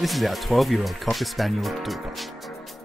This is our 12 year old Cocker Spaniel, Duper.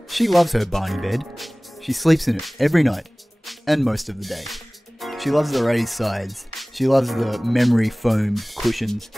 She loves her Barney bed. She sleeps in it every night, and most of the day. She loves the raised sides. She loves the memory foam cushions.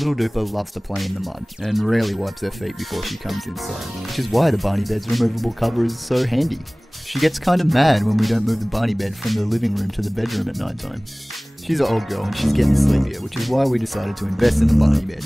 Little Duper loves to play in the mud and rarely wipes her feet before she comes inside, which is why the Barney bed's removable cover is so handy. She gets kind of mad when we don't move the Barney bed from the living room to the bedroom at night time. She's an old girl and she's getting sleepier, which is why we decided to invest in a Barney bed.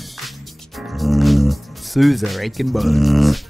Her aching bones.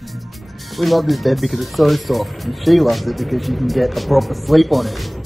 We love this bed because it's so soft, and she loves it because she can get a proper sleep on it.